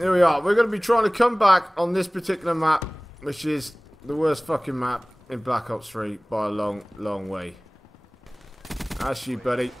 Here we are. We're going to be trying to come back on this particular map, which is the worst fucking map in Black Ops 3 by a long, long way. That's you, buddy.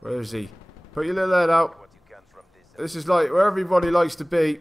Where is he? Put your little head out. This is like where everybody likes to be.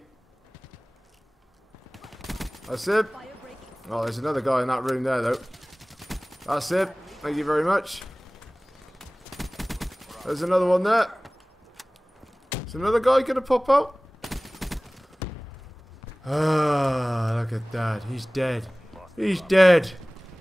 That's it. Oh, there's another guy in that room there, though. That's it. Thank you very much. There's another one there. Is another guy going to pop out? Ah, look at that. He's dead. He's dead.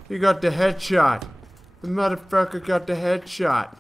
He got the headshot. The motherfucker got the headshot.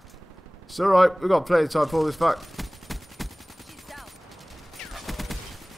It's alright. We've got plenty of time for this fuck.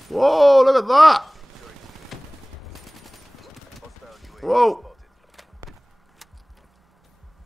Whoa, look at that. Whoa.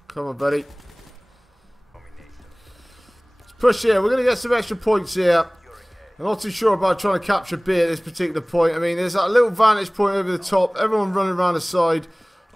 Come on, buddy. Let's push here. We're going to get some extra points here. I'm not too sure about trying to capture B at this particular point. I mean, there's that little vantage point over the top. Everyone running around the side.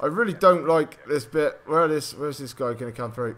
I really don't like this bit. Where is where's this guy going to come through?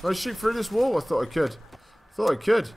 Can I shoot through this wall? I thought I could. I thought I could.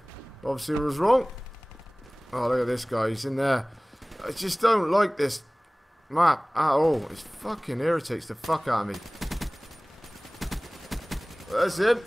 Obviously, I was wrong. Oh, look at this guy. He's in there. I just don't like this map at all. It fucking irritates the fuck out of me. That's it.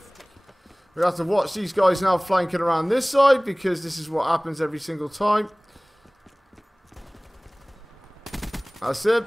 We have to watch these guys now flanking around this side because this is what happens every single time. That's it.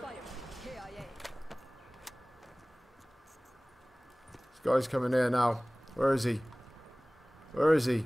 This guy's coming here now. Where is he? Where is he?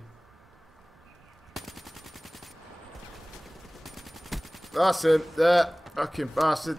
That's him. There. Fucking bastard.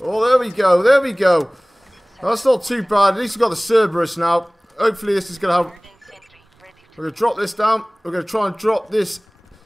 Oh, there we go. There we go. That's not too bad. At least we've got the Cerberus now. Hopefully this is going to help. We're going to drop this down. We're going to try and drop this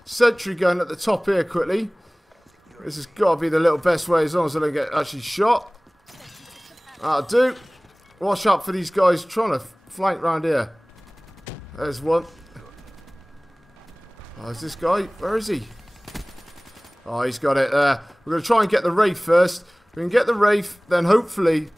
sentry gun at the top here quickly. This has got to be the little best way as long as I don't get actually shot. That'll do. Watch out for these guys trying to flank round here. There's one. Oh, is this guy? Where is he? Oh, he's got it there. We're going to try and get the Wraith first. We can get the Wraith, then hopefully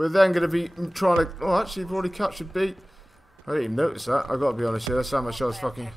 we're then going to be trying to... Oh, actually, we've already captured B. I didn't even notice that. i got to be honest here. That's how much I was fucking...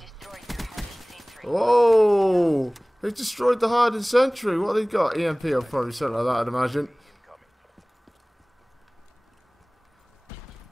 Whoa! They destroyed the hardened sentry. What they got? EMP or probably something like that, I'd imagine.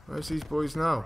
Where's these boys now?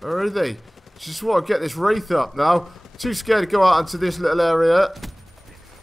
Where are they? Just want to get this Wraith up now. Too scared to go out into this little area.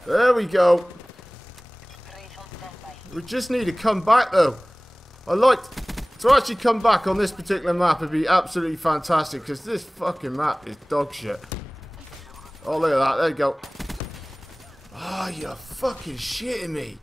There we go. We just need to come back though. I like to actually come back on this particular map would be absolutely fantastic because this fucking map is dog shit. Oh, look at that. There you go. Oh, you're fucking shitting me.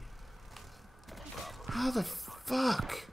How the fuck?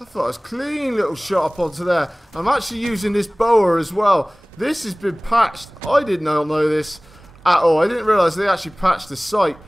I thought it was clean little shot up onto there. I'm actually using this boa as well. This has been patched. I did not know this at all. I didn't realise they actually patched the sight.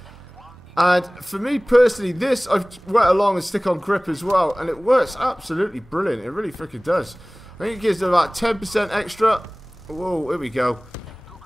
And for me personally, this I've went along and stick on grip as well, and it works absolutely brilliant. It really freaking does. I think it gives about 10% extra. Whoa, here we go.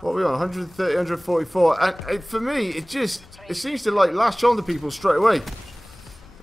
What are we on? 130, 144. And it, for me, it just it seems to like latch on to people straight away.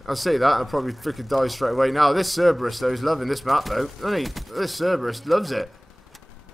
I'll say that, I'll probably freaking die straight away. Now, this Cerberus, though, is loving this map, though. He, this Cerberus loves it.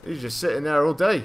He's just sitting there all day.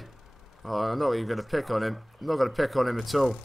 Oh, I'm not even going to pick on him. I'm not going to pick on him at all.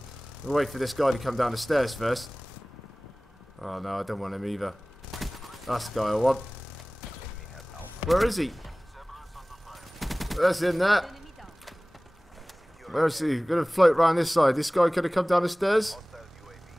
We'll wait for this guy to come down the stairs first. Oh no, I don't want him either. That's the guy I want. Where is he? That's in there. Where is he? Gonna float around this side. This guy gonna come down the stairs?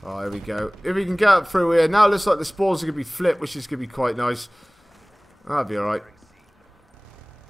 Oh, here we go. If we can get up through here. Now it looks like the spawns are gonna be flipped, which is gonna be quite nice. That'll be alright.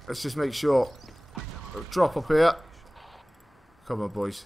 Let's just make sure. Drop up here. Come on, boys.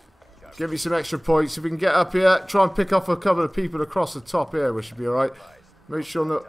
Give me some extra points. If we can get up here, try and pick off a couple of people across the top here, we should be alright. Make sure not...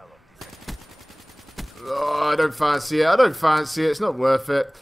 Oh, I don't fancy it. I don't fancy it. It's not worth it.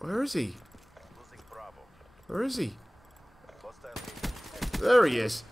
Where is he? Where is he? There he is.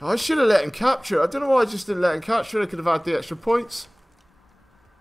I should have let him capture I don't know why I just didn't let him capture I could have had the extra points.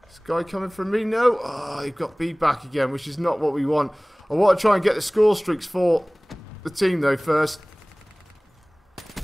This guy coming from me? No. Oh, he got B back again, which is not what we want. I want to try and get the score streaks for the team, though, first.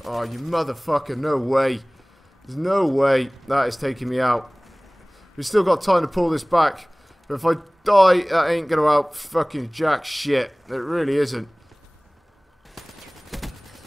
Oh, you motherfucker. No way. There's no way that is taking me out. We've still got time to pull this back. But if I die, that ain't going to help fucking jack shit. It really isn't.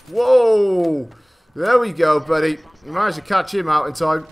Whoa! There we go, buddy. managed to catch him out in time.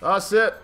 That's it.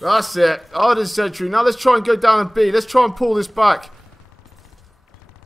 That's it. Arden Sentry. Now let's try and go down and B. Let's try and pull this back.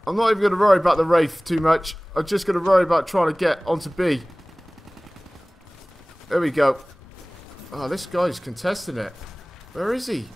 I'm not even going to worry about the Wraith too much. I'm just going to worry about trying to get onto B. There we go. Oh, this guy's contesting it. Where is he?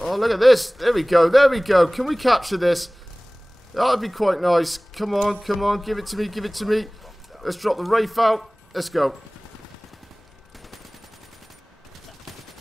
Oh, look at this. There we go. There we go. Can we capture this? That would be quite nice. Come on, come on. Give it to me, give it to me. Let's drop the Wraith out. Let's go.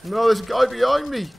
No, there's a guy behind me.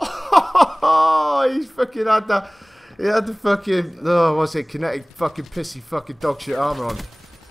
He's fucking had the... He had the fucking... Oh, what's it? Kinetic fucking pissy fucking dog shit armor on.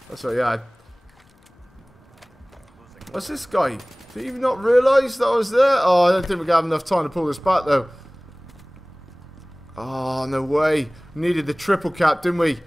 That's what he had. What's this guy? Did he even not realise that I was there? Oh, I don't think we're going to have enough time to pull this back, though. Oh, no way. Needed the triple cap, didn't we?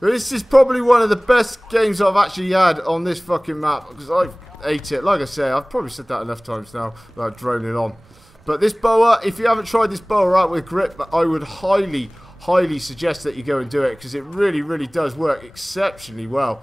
This is probably one of the best games I've actually had on this fucking map. Because I've ate it. Like I say, I've probably said that enough times now without droning on. But this boa, if you haven't tried this boa out with grip, I would highly, highly suggest that you go and do it. Because it really, really does work exceptionally well.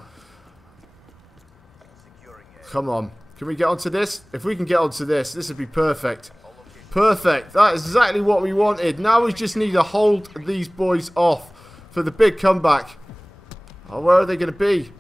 Come on. Can we get onto this? If we can get onto this, this would be perfect. Perfect. That is exactly what we wanted. Now we just need to hold these boys off for the big comeback. Oh, where are they going to be?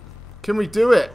Can we do it?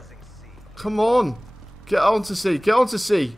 Come on. Get on to C. Get on to C.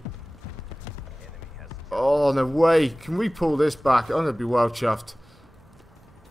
Oh, no way. Can we pull this back? I'm going to be well chuffed.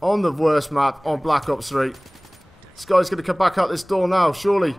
On the worst map, on Black Ops 3. This guy's going to come back out this door now, surely.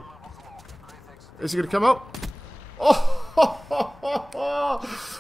Is he going to come up? Oh,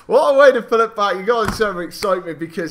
what a way to pull it back. You got some excitement because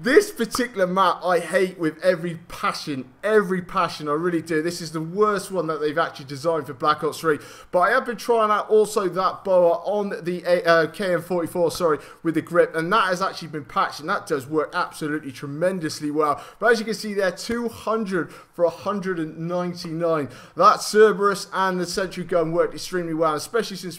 this particular map I hate with every passion, every passion I really do. This is the worst one that they've actually designed for Black Ops 3. But I have been trying out also that boa on the uh, KN44, sorry, with the grip. And that has actually been patched and that does work absolutely tremendously well. But as you can see there, 200 for 199. That Cerberus and the Sentry Gun worked extremely well, especially since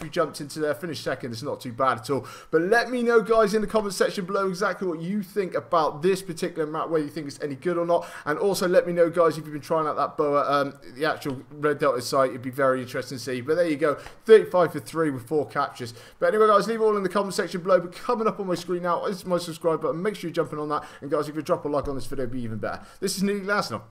we jumped into their finished second. It's not too bad at all. But let me know, guys, in the comment section below exactly what you think about about this particular map, whether you think it's any good or not. And also let me know, guys, if you've been trying out that boa, um, the actual Red Delta sight. It'd be very interesting to see. But there you go, 35 for 3 with 4 captures. But anyway, guys, leave it all in the comment section below. But coming up on my screen now is my subscribe button. Make sure you're jumping on that. And guys, if you drop a like on this video, it'd be even better. This is Neely Glass, and I'll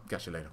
catch you later.